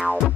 Bye.